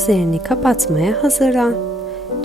Gözlerini kapatmaya hazırlan.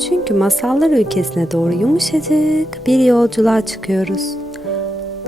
Çünkü masallar ülkesine doğru yumuşacık bir yolculuğa çıkıyoruz.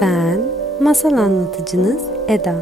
Ben masal anlatıcınız Eda.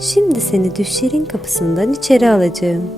Şimdi seni düşlerin kapısından içeri alacağım.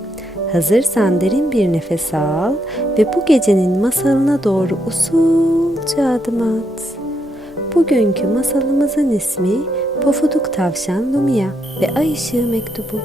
Hazırsan derin bir nefes al ve bu gecenin masalına doğru usulca adım at. Bugünkü masalımızın ismi Pofuduk Tavşan Lumia ve Ay Işığı Mektubu.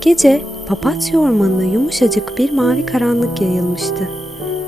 Gece papatya ormanına yumuşacık bir mavi karanlık yayılmıştı.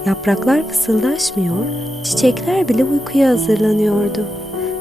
Yapraklar fısıldaşmıyor, çiçekler bile uykuya hazırlanıyordu.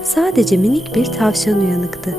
Sadece minik bir tavşan uyanıktı.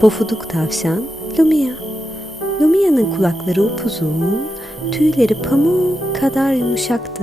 Pofuduk tavşan Lumia. Lumia'nın kulakları upuzun, tüyleri pamuk kadar yumuşaktı.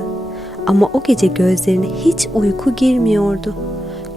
Ama o gece gözlerine hiç uyku girmiyordu.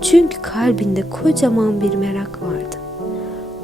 Çünkü kalbinde kocaman bir merak vardı.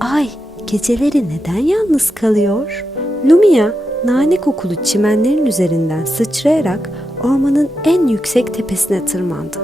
Ay, geceleri neden yalnız kalıyor? Lumia, nane kokulu çimenlerin üzerinden sıçrayarak ormanın en yüksek tepesine tırmandı.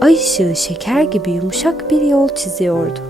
Ay ışığı şeker gibi yumuşak bir yol çiziyordu.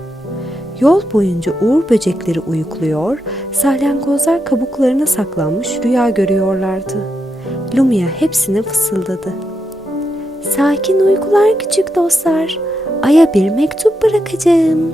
Yol boyunca uğur böcekleri uyukluyor, salyangozlar kabuklarına saklanmış rüya görüyorlardı. Lumia hepsine fısıldadı. Sakin uykular küçük dostlar. Aya bir mektup bırakacağım.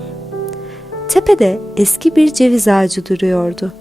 Tepede eski bir ceviz ağacı duruyordu.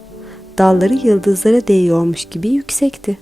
Dalları yıldızlara değiyormuş gibi yüksekti.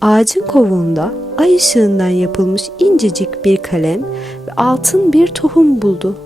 Ağacın kovuğunda ay ışığından yapılmış incecik bir kalem ve altın bir tohum buldu.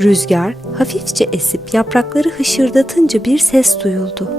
Rüzgar hafifçe esip yaprakları hışırdatınca bir ses duyuldu.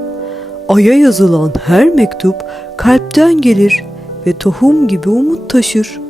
Aya yazılan her mektup kalpten gelir ve tohum gibi umut taşır.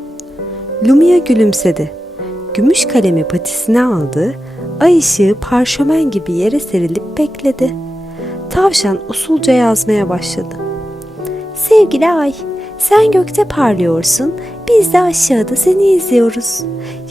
Lumia gülümsedi. Gümüş kalemi patisine aldı. Ay ışığı parşömen gibi yere serilip bekledi. Tavşan usulca yazmaya başladı. Sevgili ay, sen gökte parlıyorsun, biz de aşağıda seni izliyoruz.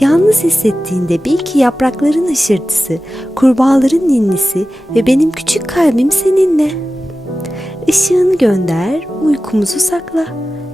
Yalnız hissettiğinde bil ki yaprakların hışırtısı, kurbağaların ninnisi ve benim küçük kalbim seninle. Işığını gönder, uykumuzu sakla.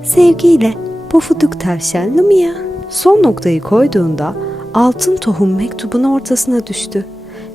Sevgiyle, pofuduk tavşan Lumia. Son noktayı koyduğunda altın tohum mektubun ortasına düştü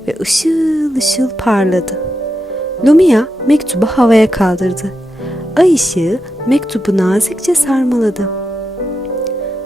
ve ışıl ışıl parladı. Lumia mektubu havaya kaldırdı. Ay ışığı mektubu nazikçe sarmaladı.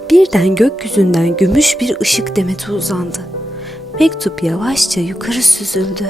Birden gökyüzünden gümüş bir ışık demeti uzandı. Mektup yavaşça yukarı süzüldü.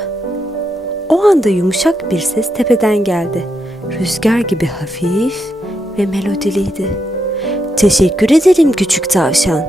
O anda yumuşak bir ses tepeden geldi. Rüzgar gibi hafif ve melodiliydi. Teşekkür ederim küçük tavşan.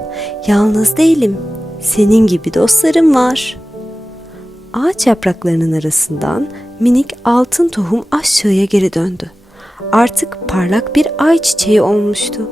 Yalnız değilim. Senin gibi dostlarım var. Ağaç yapraklarının arasından minik altın tohum aşağıya geri döndü. Artık parlak bir ay çiçeği olmuştu.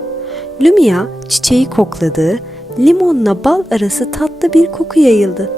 Lumia çiçeği kokladı, limonla bal arası tatlı bir koku yayıldı.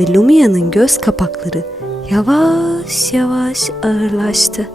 Ve Lumia'nın göz kapakları yavaş yavaş ağırlaştı.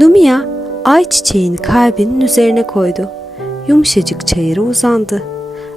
Lumia ay çiçeğini kalbinin üzerine koydu. Yumuşacık çayıra uzandı.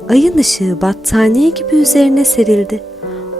Ayın ışığı battaniye gibi üzerine serildi.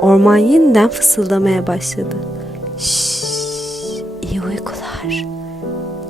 Orman yeniden fısıldamaya başladı. Şşş, iyi uykular.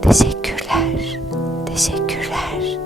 Teşekkürler, teşekkürler.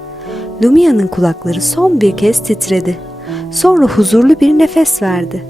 Lumia'nın kulakları son bir kez titredi. Sonra huzurlu bir nefes verdi.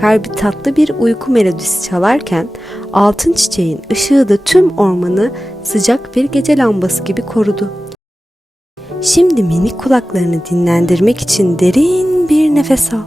Kalbi tatlı bir uyku melodisi çalarken altın çiçeğin ışığı da tüm ormanı sıcak bir gece lambası gibi korudu. Şimdi minik kulaklarını dinlendirmek için derin bir nefes al.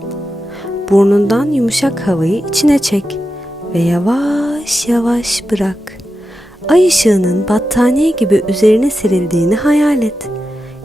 Burnundan yumuşak havayı içine çek ve yavaş yavaş bırak. Ay ışığının battaniye gibi üzerine serildiğini hayal et.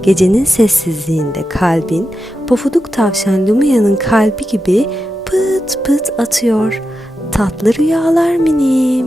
Gecenin sessizliğinde kalbin pofuduk tavşan Lumia'nın kalbi gibi pıt pıt atıyor. Tatlı rüyalar minim.